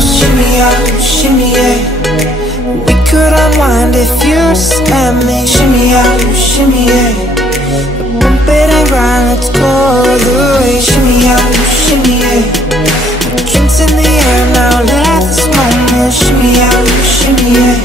shimmy up, shimmy yeah. We could unwind if you stand me. Shimmy up, shimmy yeah. Bump it and grind, let's go all the way. Shimmy up, shimmy yeah. Drinks in the air, now let's moment Shimmy up, shimmy yeah.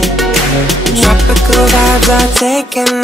Tropical vibes are taking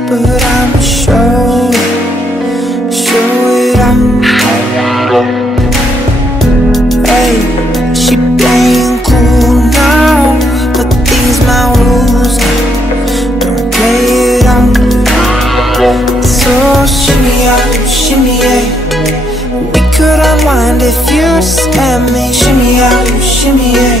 unwind if you stand me. Shimmy out, shimmy yeah.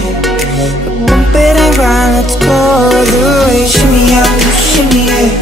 Bump it and grind, let's go the way Shimmy out, shimmy yeah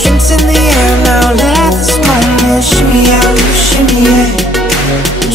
Drinks in the air now, let this moment Shimmy out, shimmy yeah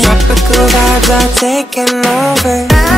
Tropical vibes are taking over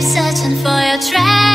Searching for your trace.